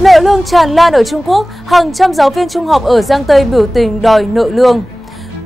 Nợ lương tràn lan ở Trung Quốc, hàng trăm giáo viên trung học ở Giang Tây biểu tình đòi nợ lương.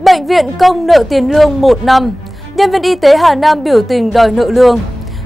Bệnh viện công nợ tiền lương 1 năm. Nhân viên y tế Hà Nam biểu tình đòi nợ lương.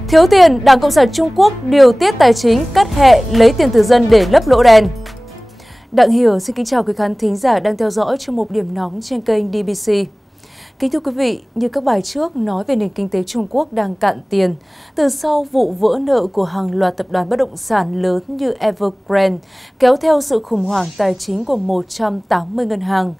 Thiếu tiền, Đảng Cộng sản Trung Quốc điều tiết tài chính cắt hệ lấy tiền từ dân để lấp lỗ đen. Đặng Hiểu xin kính chào quý khán thính giả đang theo dõi trong một điểm nóng trên kênh DBC. Kính thưa quý vị, như các bài trước nói về nền kinh tế Trung Quốc đang cạn tiền, từ sau vụ vỡ nợ của hàng loạt tập đoàn bất động sản lớn như Evergrande, kéo theo sự khủng hoảng tài chính của 180 ngân hàng,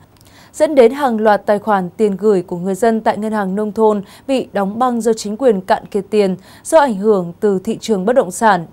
dẫn đến hàng loạt tài khoản tiền gửi của người dân tại ngân hàng nông thôn bị đóng băng do chính quyền cạn kiệt tiền do ảnh hưởng từ thị trường bất động sản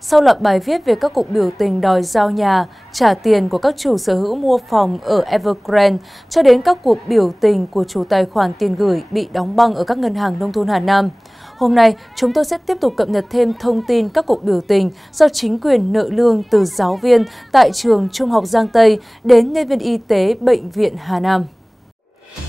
sau loạt bài viết về các cuộc biểu tình đòi giao nhà, trả tiền của các chủ sở hữu mua phòng ở Evergrande, cho đến các cuộc biểu tình của chủ tài khoản tiền gửi bị đóng băng ở các ngân hàng nông thôn Hà Nam. Hôm nay, chúng tôi sẽ tiếp tục cập nhật thêm thông tin các cuộc biểu tình do chính quyền nợ lương từ giáo viên tại trường Trung học Giang Tây đến nhân viên y tế Bệnh viện Hà Nam.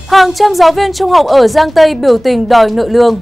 Hàng trăm giáo viên trung học ở Giang Tây biểu tình đòi nợ lương.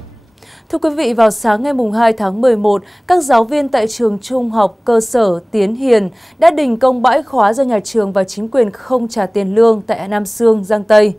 Thưa quý vị, vào sáng ngày 2 tháng 11, các giáo viên tại trường trung học cơ sở Tiến Hiền đã đình công bãi khóa do nhà trường và chính quyền không trả tiền lương tại Nam Sương, Giang Tây.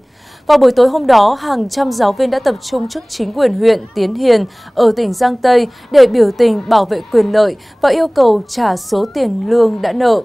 Vào buổi tối hôm đó, hàng trăm giáo viên đã tập trung trước chính quyền huyện Tiến Hiền ở tỉnh Giang Tây để biểu tình bảo vệ quyền lợi và yêu cầu trả số tiền lương đã nợ.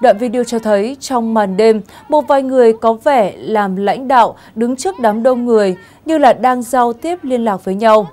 Đoạn video cho thấy trong màn đêm, một vài người có vẻ làm lãnh đạo đứng trước đám đông người như là đang giao tiếp liên lạc với nhau.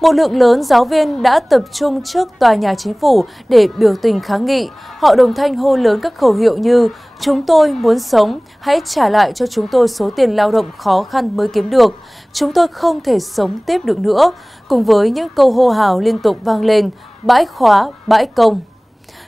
Một lượng lớn giáo viên đã tập trung trước tòa nhà chính phủ để biểu tình kháng nghị. Họ đồng thanh hô lớn các khẩu hiệu như Chúng tôi muốn sống, hãy trả lại cho chúng tôi số tiền lao động khó khăn mới kiếm được. Chúng tôi không thể sống tiếp được nữa. Cùng với những câu hô hào liên tục vang lên, bãi khóa, bãi công.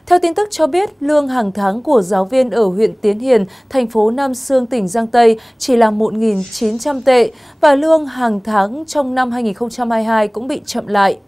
Theo tin tức cho biết, lương hàng tháng của giáo viên ở huyện Tiến Hiền, thành phố Nam Sương, tỉnh Giang Tây chỉ là 1.900 tệ và lương hàng tháng trong năm 2022 cũng bị chậm lại.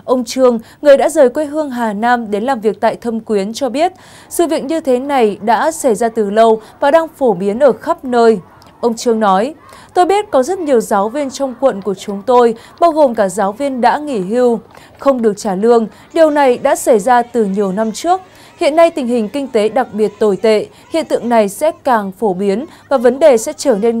Ông Trương, người đã rời quê hương Hà Nam đến làm việc tại Thâm Quyến cho biết, sự việc như thế này đã xảy ra từ lâu và đang phổ biến ở khắp nơi. Ông Trương nói, tôi biết có rất nhiều giáo viên trong quận của chúng tôi, bao gồm cả giáo viên đã nghỉ hưu, không được trả lương. Điều này đã xảy ra từ nhiều năm trước. Hiện nay tình hình kinh tế đặc biệt tồi tệ, hiện tượng này sẽ càng phổ biến và vấn đề sẽ trở nên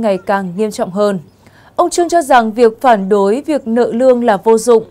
ngày càng nghiêm trọng hơn. Ông Trương cho rằng việc phản đối việc nợ lương là vô dụng.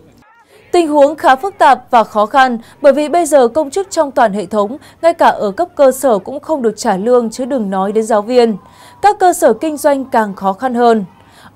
Tình huống khá phức tạp và khó khăn bởi vì bây giờ công chức trong toàn hệ thống, ngay cả ở cấp cơ sở cũng không được trả lương chứ đừng nói đến giáo viên. Các cơ sở kinh doanh càng khó khăn hơn.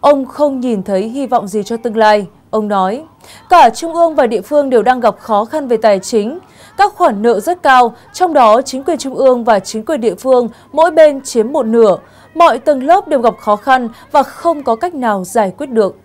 Ông không nhìn thấy hy vọng gì cho tương lai. Ông nói, cả Trung ương và địa phương đều đang gặp khó khăn về tài chính. Các khoản nợ rất cao, trong đó chính quyền Trung ương và chính quyền địa phương mỗi bên chiếm một nửa. Mọi tầng lớp đều gặp khó khăn và không có cách nào giải quyết được.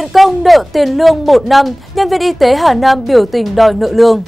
Bệnh viện công nợ tiền lương 1 năm, nhân viên y tế Hà Nam biểu tình đòi nợ lương.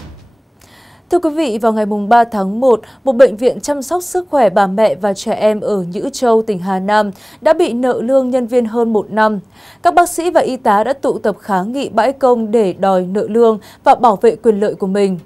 Thưa quý vị, vào ngày 3 tháng 1, một bệnh viện chăm sóc sức khỏe bà mẹ và trẻ em ở Nhữ Châu, tỉnh Hà Nam đã bị nợ lương nhân viên hơn một năm. Các bác sĩ và y tá đã tụ tập kháng nghị bãi công để đòi nợ lương và bảo vệ quyền lợi của mình.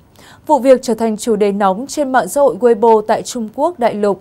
Vụ việc trở thành chủ đề nóng trên mạng xã hội Weibo tại Trung Quốc đại lục.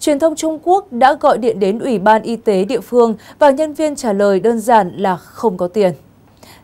Truyền thông Trung Quốc đã gọi điện đến Ủy ban Y tế địa phương và nhân viên trả lời đơn giản là không có tiền.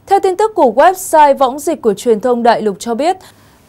Theo tin tức của website võng dịch của truyền thông đại lục cho biết,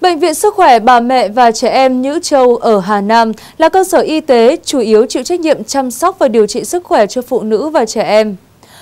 Bệnh viện Sức khỏe bà mẹ và trẻ em Nhữ Châu ở Hà Nam là cơ sở y tế chủ yếu chịu trách nhiệm chăm sóc và điều trị sức khỏe cho phụ nữ và trẻ em.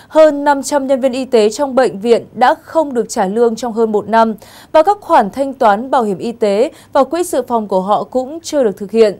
Hơn 500 nhân viên y tế trong bệnh viện đã không được trả lương trong hơn một năm và các khoản thanh toán bảo hiểm y tế và quỹ dự phòng của họ cũng chưa được thực hiện.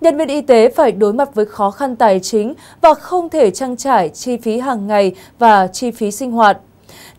Nhân viên y tế phải đối mặt với khó khăn tài chính và không thể trang trải chi phí hàng ngày và chi phí sinh hoạt.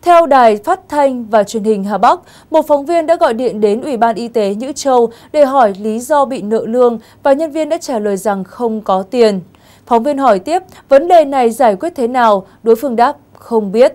Theo Đài Phát thanh và Truyền hình Hà Bắc, một phóng viên đã gọi điện đến Ủy ban Y tế Nhữ Châu để hỏi lý do bị nợ lương và nhân viên đã trả lời rằng không có tiền. Phóng viên hỏi tiếp, vấn đề này giải quyết thế nào? Đối phương đáp, không biết.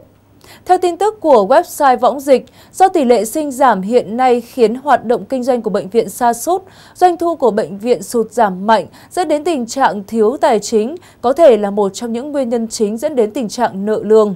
Theo tin tức của website Võng Dịch, do tỷ lệ sinh giảm hiện nay khiến hoạt động kinh doanh của bệnh viện sa sút, doanh thu của bệnh viện sụt giảm mạnh dẫn đến tình trạng thiếu tài chính, có thể là một trong những nguyên nhân chính dẫn đến tình trạng nợ lương.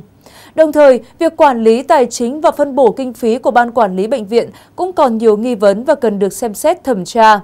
Đồng thời, việc quản lý tài chính và phân bổ kinh phí của Ban Quản lý Bệnh viện cũng còn nhiều nghi vấn và cần được xem xét thẩm tra.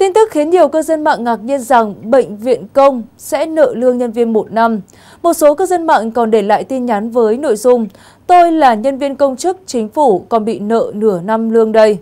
Tin tức khiến nhiều cư dân mạng ngạc nhiên rằng bệnh viện công sẽ nợ lương nhân viên một năm. Một số cư dân mạng còn để lại tin nhắn với nội dung Tôi là nhân viên công chức chính phủ còn bị nợ nửa năm lương đây.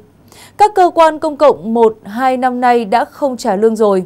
Các cơ quan công cộng 1-2 năm nay đã không trả lương rồi.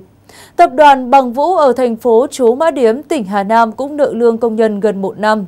Tập đoàn Bằng Vũ ở thành phố chú Mã Điếm, tỉnh Hà Nam cũng nợ lương công nhân gần một năm.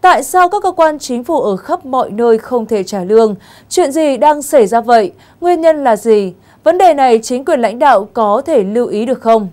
Tại sao các cơ quan chính phủ ở khắp mọi nơi không thể trả lương? Chuyện gì đang xảy ra vậy? Nguyên nhân là gì? Vấn đề này chính quyền lãnh đạo có thể lưu ý được không?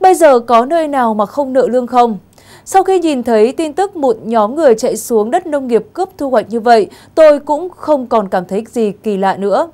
Bây giờ có nơi nào mà không nợ lương không? Sau khi nhìn thấy tin tức một nhóm người chạy xuống đất nông nghiệp cướp thu hoạch như vậy, tôi cũng không còn cảm thấy gì kỳ lạ nữa.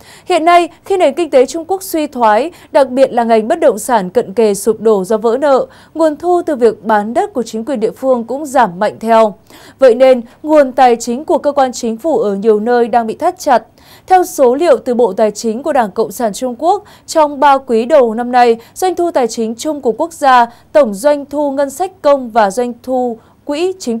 Hiện nay, khi nền kinh tế Trung Quốc suy thoái, đặc biệt là ngành bất động sản cận kề sụp đổ do vỡ nợ, nguồn thu từ việc bán đất của chính quyền địa phương cũng giảm mạnh theo. Vậy nên, nguồn tài chính của cơ quan chính phủ ở nhiều nơi đang bị thắt chặt. Theo số liệu từ Bộ Tài chính của Đảng Cộng sản Trung Quốc, trong 3 quý đầu năm nay, doanh thu tài chính chung của quốc gia, tổng doanh thu ngân sách công và doanh thu quỹ chính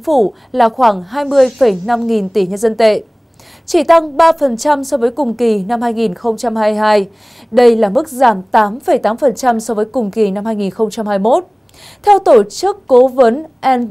phủ là khoảng 20,5 nghìn tỷ nhân dân tệ chỉ tăng 3% so với cùng kỳ năm 2022. Đây là mức giảm 8,8% so với cùng kỳ năm 2021. Theo tổ chức cố vấn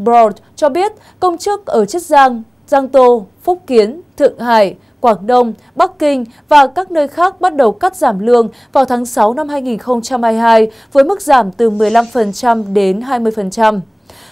Broad cho biết, công chức ở Chiết Giang, Giang Tô, Phúc Kiến, Thượng Hải, Quảng Đông, Bắc Kinh và các nơi khác bắt đầu cắt giảm lương vào tháng 6 năm 2022 với mức giảm từ 15% đến 20%.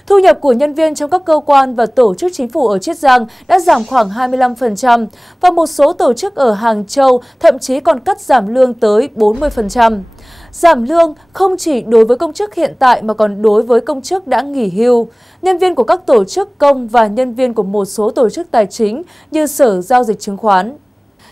Thu nhập của nhân viên trong các cơ quan và tổ chức chính phủ ở Chiết Giang đã giảm khoảng 25% và một số tổ chức ở Hàng Châu thậm chí còn cắt giảm lương tới 40%. Giảm lương không chỉ đối với công chức hiện tại mà còn đối với công chức đã nghỉ hưu, nhân viên của các tổ chức công và nhân viên của một số tổ chức tài chính như Sở Giao dịch Chứng khoán.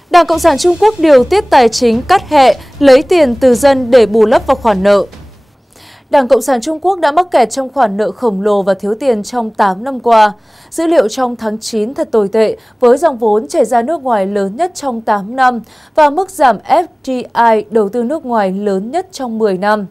Đảng Cộng sản Trung Quốc điều tiết tài chính cắt hệ, lấy tiền từ dân để bù lấp vào khoản nợ. Đảng Cộng sản Trung Quốc đã mắc kẹt trong khoản nợ khổng lồ và thiếu tiền trong 8 năm qua. Dữ liệu trong tháng 9 thật tồi tệ, với dòng vốn chảy ra nước ngoài lớn nhất trong 8 năm và mức giảm FDI đầu tư nước ngoài lớn nhất trong 10 năm.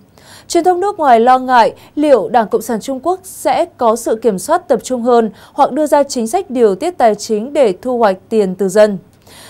Truyền thông nước ngoài lo ngại liệu Đảng Cộng sản Trung Quốc sẽ có sự kiểm soát tập trung hơn hoặc đưa ra chính sách điều tiết tài chính để thu hoạch tiền từ dân.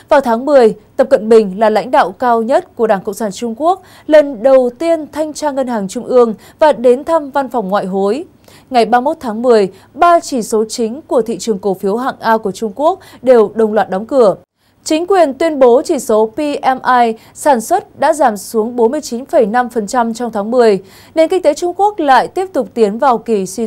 Vào tháng 10, Tập Cận Bình là lãnh đạo cao nhất của Đảng Cộng sản Trung Quốc, lần đầu tiên thanh tra ngân hàng trung ương và đến thăm văn phòng ngoại hối. Ngày 31 tháng 10, ba chỉ số chính của thị trường cổ phiếu hạng A của Trung Quốc đều đồng loạt đóng cửa. Chính quyền tuyên bố chỉ số PMI sản xuất đã giảm xuống 49,5% trong tháng 10. Nền kinh tế Trung Quốc lại tiếp tục tiến vào kỳ suy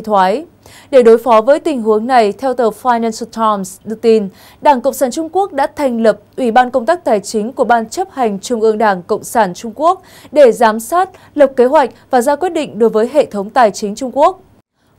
thoái. Để đối phó với tình huống này, theo tờ Financial Times đưa tin, Đảng Cộng sản Trung Quốc đã thành lập Ủy ban Công tác Tài chính của Ban chấp hành Trung ương Đảng Cộng sản Trung Quốc để giám sát, lập kế hoạch và ra quyết định đối với hệ thống tài chính Trung Quốc.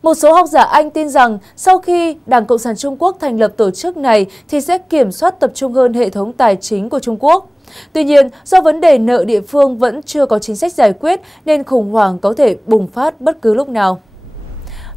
Một số học giả Anh tin rằng sau khi Đảng Cộng sản Trung Quốc thành lập tổ chức này thì sẽ kiểm soát tập trung hơn hệ thống tài chính của Trung Quốc. Tuy nhiên, do vấn đề nợ địa phương vẫn chưa có chính sách giải quyết nên khủng hoảng có thể bùng phát bất cứ lúc nào.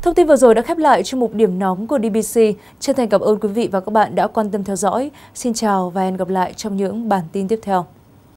Thông tin vừa rồi đã khép lại chương mục điểm nóng của DBC. Chân thành cảm ơn quý vị và các bạn đã quan tâm theo dõi. Xin chào và hẹn gặp lại trong những bản tin tiếp theo.